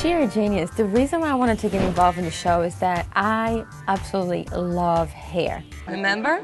Shear Genius. The reason why I wanted to get involved in the show is that I absolutely love hair. Remember?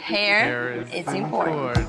Hair, Hair is is important.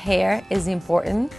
Hair is important.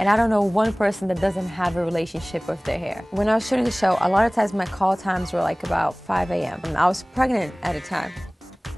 And I don't know one person that doesn't have a relationship with their hair. When I was shooting the show, a lot of times my call times were like about 5 a.m. I was pregnant at the time.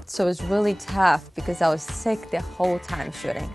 So it was really tough because I was sick the whole time shooting.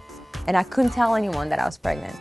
And I couldn't tell anyone that I was pregnant.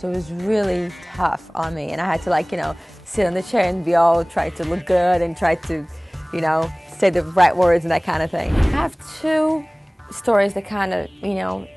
So it was really tough on me. And I had to like, you know, sit on the chair and be all try to look good and try to, you know, say the right words and that kind of thing. I have two stories that kind of, you know,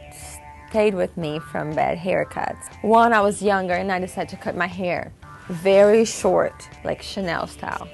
stayed with me from bad haircuts. One, I was younger and I decided to cut my hair very short, like Chanel style.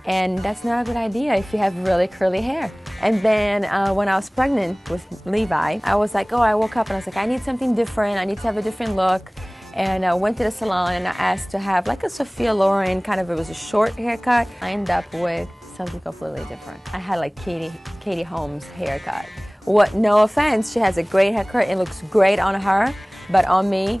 And that's not a good idea if you have really curly hair. And then uh, when I was pregnant with Levi, I was like, oh, I woke up and I was like, I need something different. I need to have a different look. And I went to the salon and I asked to have like a Sophia Loren kind of, it was a short haircut. I ended up with something completely different. I had like Katie, Katie Holmes haircut. What, no offense, she has a great haircut. It looks great on her, but on me,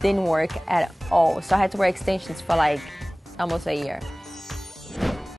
didn't work at all. So I had to wear extensions for like almost a year.